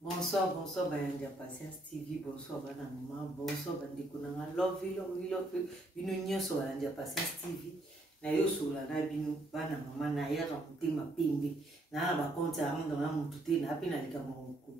bonsoir bonsoir bayandi ya patience tv bonsoir bana mama bonsoir bandeko na nga love love love bino nyonso bayandi ya patience tv naye osola na bino bana mama nayaka motema pembe naa na bakonte ya ronda na motu te naa mpe na likambo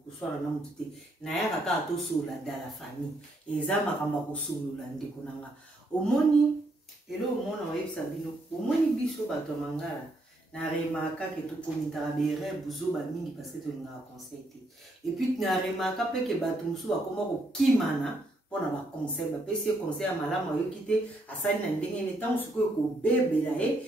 koswana na motu te nayaka kaka tosolola da la famille eza makambo ya kosolola ndeko na nga omoni eloo omona oyebisa bino omoni biso bato ya mangala na remarka ke tokomitaka baerreur buzoba mingi parce que tolingaka conseil te epuis na remarka mpe ke bato mosusu bakoma kokimana mpo na baconseil bapesi ye conseil ya malamu ayoki te asali na ndenge ne ntango mosuku oyo kobebela ye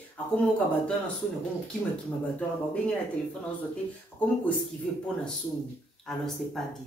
akomi oyoka bato wana soni akomi kokimakima bato wana babenge na telefone azwa te akomi koesquive mpo na soni alors c'est pas bien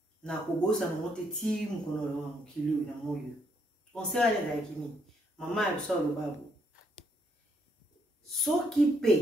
nakobosana yango te ti mokolo na yango ya mokili oyo na moi oyo conseil wana ezalaki nini mama ya biso aloba bo soki mpe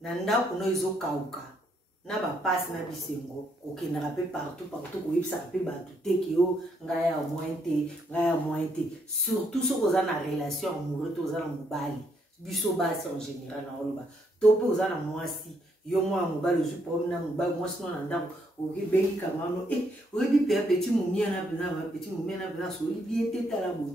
na ndako no ezokauka na bapasi na bisengo kokendaka mpe partout partout koyebisaka mpe bato te ke yo ngai ya moyen te ngai ya moyen te surtout soki oza na relation amoureux to oza na mobali biso basi en général na oloba to mpe oza na mwasi yo mwana mobali ozwi problème na mobali mwasi nao na ndako obengi kamano e eh, oyebi mpe ya petit momia na bina ba petit momia na bina soyi bien te tala boye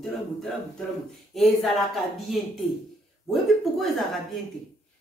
tala boye tala boye tala boye ezalaka bien te boyebi pourkoi ezalaka bien te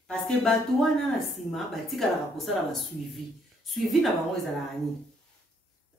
parce que bato wana na nsima batikalaka kosala basuivi suivi na bango ezalaka nini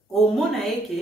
omona ye ke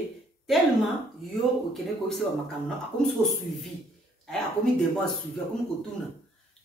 tellement yo okende koyebisa ba makambo na akomi soko suivi eh, akomi demo ya suivi akomi kotuna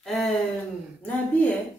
eh, nabi e eh,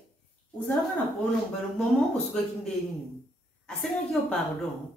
ozalaka na polo na mobali mama okosukaki nde nini asengaki yo pardon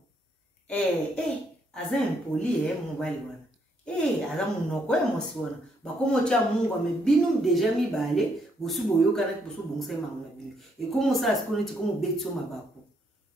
eh, eh, aza impoli e eh, mobali wana eh, aza monoko ya mwasi wana bakomi otya mungu ame bino deja mibale bosu boyokanaki bosu bobongisaki makambo na bino ekomi osala sikoyo neti komi obeti yo mabaku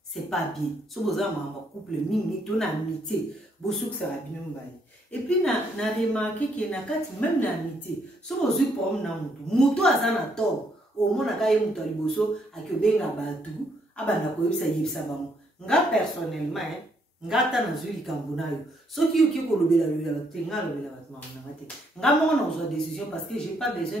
c'est pas bien soki boza na makambo ya couple mingi to na amitié bosukisaka bino mibale epuis na, na remarke ke na kati meme na amitié soki ozwi problème na motu motu aza na tort omonaka ye moto ya liboso akobenga bato abanda koyebisa yebisa bango nga personnellement eh, nga ata nazwi likambo na yo soki oki kolobela loya bato te nga alobela bato makambo na nga te nga moko nazwa décision parce que j'ai pas besoin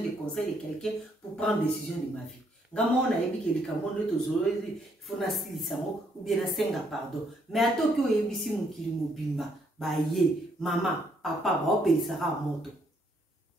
de conseil de quelqu'un pour prendre décision de ma vie nga moko nayebi ke likambo nde tozololi ifo nasilisa yango oubien nasenga pardon mais ata oki oyebisi mokili mobimba baye mama papa baopelisaka moto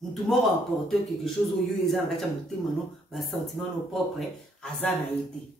motu moko aporte quelque chose oyo eza na kati ya motema no basentiment no propre aza na ye te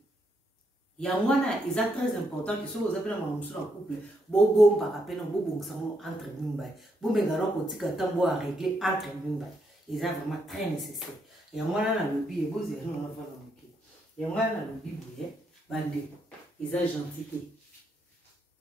yango wana eza très important ke soki oza mpe na makambo mosusu na couple bobombaka mpe na bobongisa ngo entre mibale bomengana kotika ntango oyo aregle entre mibale eza vraiment très nécessaire yango wana nalobi ye bozela nano navana moke yango wana nalobi boye bandeko eza gentil te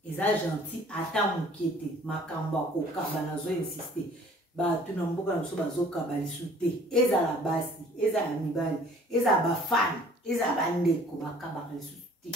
eza gentil ata moke te makambo ya kokaba nazo insiste bato na mboka na biso bazokaba lisu te ezala basi ezala mibali ezala bafani ezala bandeko bakabaka lisusu te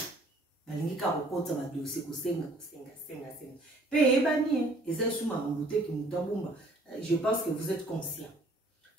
balingi kaka kokotisa badosie kosenga kosenga senga senga mpe eyebani eh, eza esu makambo te ke moto abomba euh, je pense que vous êtes conscient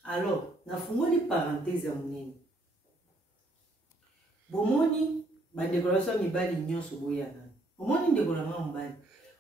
alors nafungoli parenthèse ya monene bomoni bandeko na biso ya mibali nyonso boyana omoni ndeko na ngai mobali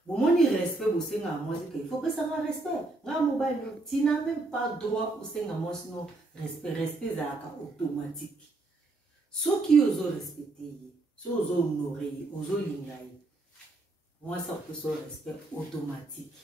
bomoni respect bosengaka mwasi ke ifo opesanga respect ngai mobali no tina meme pas droit osenga mwasi no respect respect ezalaka automatique soki yo ozo respecte ye soki ozo honore ye ozolinga ye mwasi akotosa yo respect automatique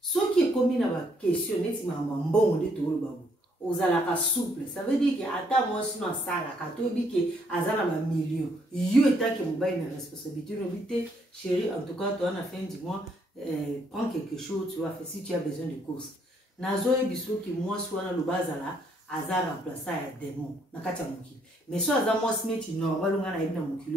soki ekomi na bakestion neti makambo ya mbongo nde toolobango ozalaka souple ça veut dire ke ata mwasi no asalaka toyebi ke aza na bamillion yo etake mobali na responsabilité olobi te chéri en tout cas toa na fin du mois euh, prends quelque chose tu vas faire si tu as besoin de course nazoyebi soki mwasi wana loba azala aza remplaçant ya demon na kati ya mokili mais so aza mwasi neti normal nga nayebi na mokili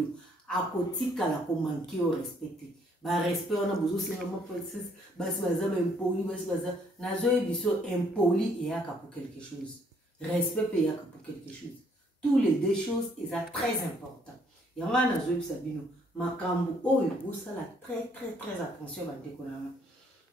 oyo akotikala komanke yo respect te barespect wana bozosenga mwa princese basi baza baimpoli basi baza nazoyebi so impoli eyaka po quelque chose respect mpe eyaka po quelque chose tous les deux choses eza très important yango wana nazoyebisa bino makambo oyo bosala très très très attention bandeko na nga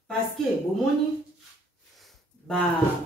parce que bomoni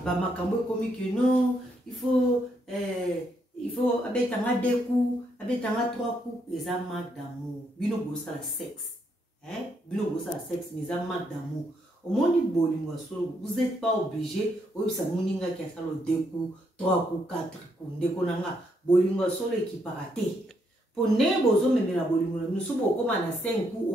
bamakambo ba ekomi que non il faut eh, il faut abetanga deux coups abetanga trois coups eza manque d'amour bino bosala sexe hein bino bosala sexe mais eza manque d'amour omoni bolingo ya solo vous êtes pas obligé oyebisa moninga ki asala deux coups trois coups quatre coups ndeko na nga bolingo ya solo ekipaka te mpo ndenge bozomemela bolingo na bino soki bokoma na cinq coups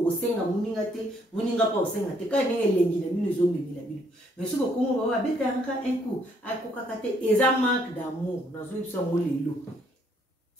okosenga moninga te moninga mpe okosenga te kaka ndenge elengi na bino ezomemela bino mais soki bokomi bao abetaka kaka un coup akokaka te eza manque d'amour nazoyebisa yango lelo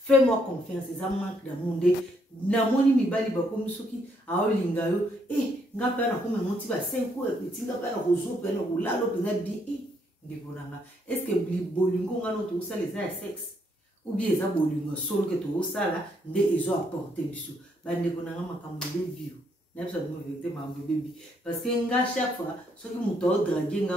fais moi confiance eza manque d'amour nde namoni mibali bakomi soki aolinga yo e eh, nga mpe nakomi yango ti ba 5 oyo apeti nga mpe nakozwa mpe na kolala mpenza di e eh, ndeko na nga estce bolingo nga no tokosala eza ya sexe ou bien eza bolingo solo ke tokosala nde ezo apporte biso bandeko na nga makambo ebebio na biso alingo verité makambo ebebi parce que nga chaque fois soki moto aodrage nga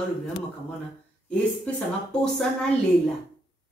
olobela makambo wana epesanga mposa nalela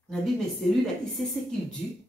na bi mais celui-là il sait ce qu'il dit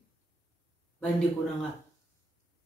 bandeko na nga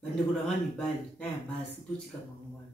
bandeko na nga mibali na ya basi totika makambo wana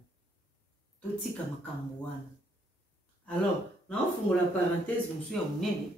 totika makambo wana alors naofungola parenthèse mosusu ya monene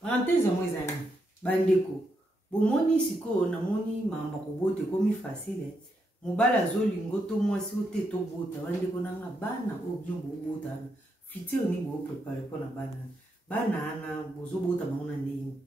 parenthèse yango ezali bandeko bomoni sikoyo namoni makambo ya kobota ekomi facile mobali azolingo to mwasi oyo te tobota bandeko na nga bana oyo bino bobota wana fitire nini boprepare mpo na bana wana bana wana bozobota bango na ndenge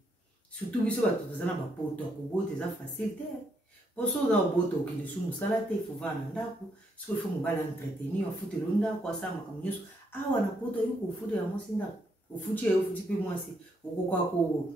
surtout biso bato toza na bapoto ya kobota eza facile te mpo so oza kobota okende su mosala te fovaa na ndako soki fo mobali entretenir afutelo ndako asala makambo nyonso awa na poto oyoki kofutela mwasi ndako ofuti yayo ofuti mpe mwasi okoka ko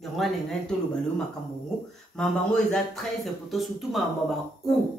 yango wana engani toloba leyo makambo yango makambo yango eza très important surtout makambo ya bacour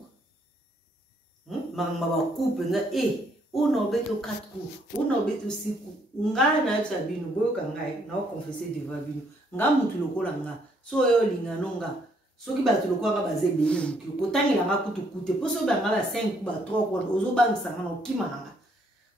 hmm? makambo ya bacour mpenza e eh, oyo na obeti o 4 cour oyo na obeti o 6 cour ngai nayebisa bino boyoka ngai naoconfese devant bino ngai motu lokola nga so oyo olingano nga soki bato lokola nga baza ebele na mokili kotangela nga kutu kute mpo soki banga ba 5 ku ba 3 wana ozobangisa nga na okima na nga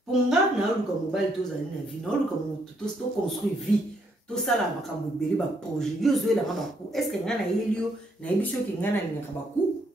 mpo nga naoluka mobali tozali na vie naoluka moto toconstruire vie tosala makambo ebele baprojet yo ozoyelanga baku estce nga nayeli yo nayebi soki nga nalingaka baku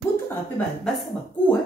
botala mpe basa baku e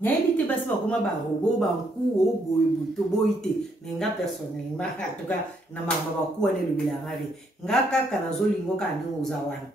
nayebi te basi bakoma barobo bankuo boye buto boyi te mai nga personnellement atuka na mama bakuwa na elobela nga te nga kaka nazolingo kaka ndenge oza wana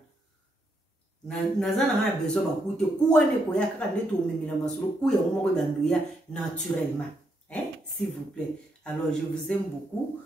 naza na nga na besoin baku te ku wana ekoya kaka ndeti omemela masolo ku yango moko ebando ya naturellement hein? s'il vous plaît alors je vous aime beaucoup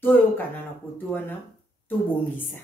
toyokana na kote wana tobongisa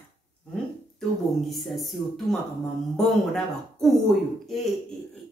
hmm? tobongisa surtout makambo ya mbongo na baku oyo e, e, e.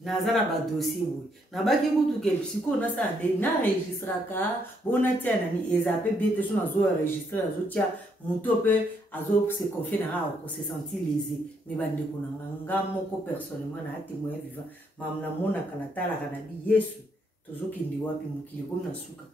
naza na badossier boye nabaki kutuke sikoyo nasala nde naregistraka bo natia nani eza mpe bie te so nazoenregistre nazotia moto mpe azose confie na ngaa kose senti lese me bandeko na nga nga moko personnellement na atemoin vivant mam namonaka natalaka na bi yesu tozokende wapi mokili ekomi na suka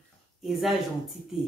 eza gentil te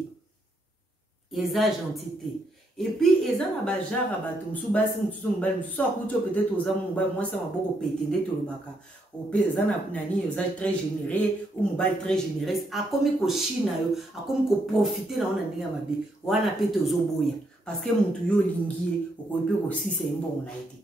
eza gentil te epuis eza na bajare ya bato mosusu basi mosusu mobali mosusu akuti yo peut-être oza mobali mwasi ya maboko pete nde tolobaka ope eza na nani oza très généré ou mobali très généreuse akomi koshina yo akomi koprofite na yo na ndenge ya mabe wana mpe tozoboya parce que motu yo olingi ye okoki mpe kosisa ye mbongo na ye te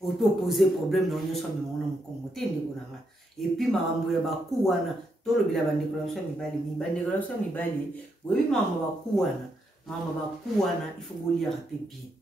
oto opose problème na yo nyonso amema ngo na mokongo te ndeko na nga epuis makambo ya baku wana tolobela bandeko na biso ya mibali mingi bandeko na biso ya mibali boyebi makambo ya baku wana makambo ya baku wana ifo boliaka mpe bien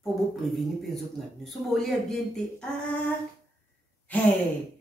mpo bopreveni mpe nzoto na bino so bolia bien te a ah, Hey,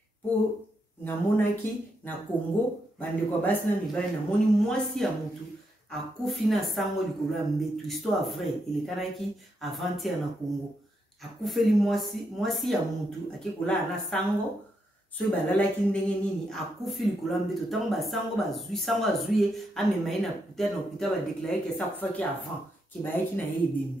po namonaki na Congo bandeko ya basi na mibali namoni mwasi ya mutu akufi na sango likolo ya mbetu histoire vrai elekanaki aventure na Congo akufeli mwasi mwasi ya mutu ake kolala na sango soki balalaki ndenge nini akufi likolo ya mbeto ntango basango bazwi sango azwi ye amema ye na hôpital na hôpital badeklare ke esi akufaki avant ke bayaki na ye ebembe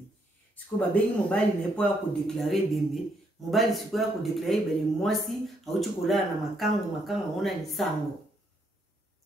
sikoyo babengi mobali na ye mpo ya kodeklare ebembe mobali sikoyo ya kodeklare ebele mwasi auti kolala na makango makango yango na lisango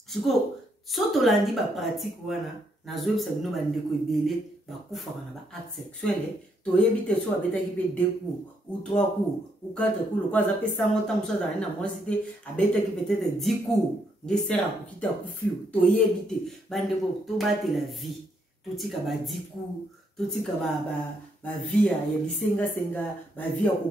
sikoyo so tolandi bapratike wana nazoyebisa bino bandeko ebele bakufaka na baacte sexuele toyebi te so abetaki mpe de cour ou trois cour ou quatre cour lokola aza mpe sango ntango mosusu azalaki na mwasi te abetaki peut-être dix cour nde sere akoki te akufi toyebi te bandeko tobatela vie totika badiku totika ba, ba, ba vie ya bisenga senga ba vie ya ko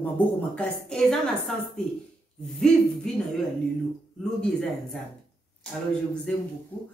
maboko makasi eza na sens te vive vie na yo ya lelo lobi eza ya nzambe alors je vous aime beaucoup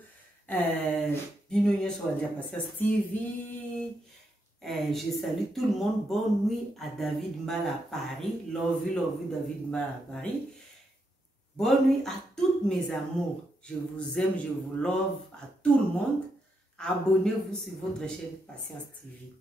euh, bino nyonso bandi ya patience tv euh, je salue tout le monde bonne nuit à david mbala à paris love you love you david mbala à paris Bonne nuit à toutes mes amours. Je vous aime, je vous love à tout le monde. Abonnez-vous sur votre chaîne Patience TV.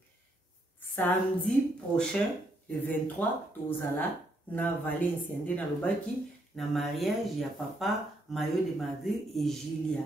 Samedi prochain, le 23, Tozala, na Vallée Incendiée, na Lobaki, na mariage, ya papa, Mayo de Madrid et Julia.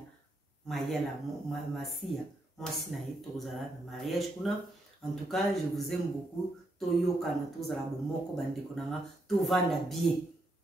Maya la ma, Masia. Moi, si na Tozala, na mariage, kuna. En tout cas, je vous aime beaucoup. Toyokana, Tozala, bomoko, bandeko, nanga, Tovanda bien.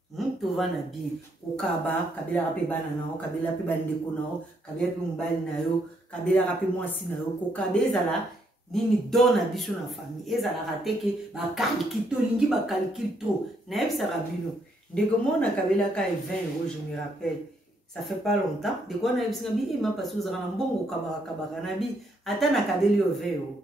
Hmm, tovanda bien kokaba kabelaka mpe bana na yo kabelaka mpe bandeko na yo kabela mpe mobali na yo kabelaka mpe mwasi na yo kokaba ezala nini do na biso na famille ezalaka te ke bakalkile tolingi bakalkile trop nayebisaka bino ndeko moko nakabelaka e 20 euro je me rappelle ça fait pas longtemps ndeko wana ayebisaka bi ema eh, pasi ozalaka na mbongo okabakakabaka na bi ata nakabeli yo 20 euro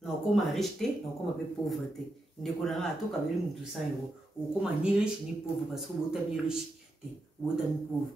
na okoma riche te na okoma mpe pauvre te ndeko na ngai atokabeli motu san yango okoma ni riche ni pauvre parce que obotami riche te obotami pauvre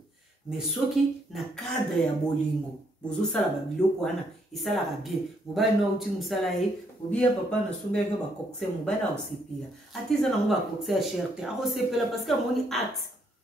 mais soki na cadre ya bolingo bozosala babiloko wana esalaka bien mobali na auti mosala ye obiya papa nasombelaki yo bacoxe mobali akosepela ata eza nango bacoxe ya cher te akosepela parce que amoni acte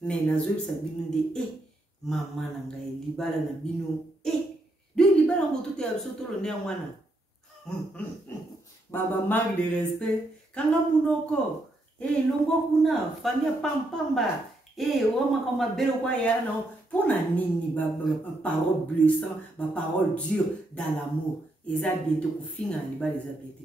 mais nazoyebisa bino nde e eh, mama na ngai libala na bino e eh, de libala yango tote ya biso tolonde yango wana baba manque de respect kanga munoko e eh, elongwa kuna famille pampamba e oyo makambo mabele okwa ya na mpo na nini baparole blessant baparole dure dans l'amour eza bien te kofinga na libala eza bien te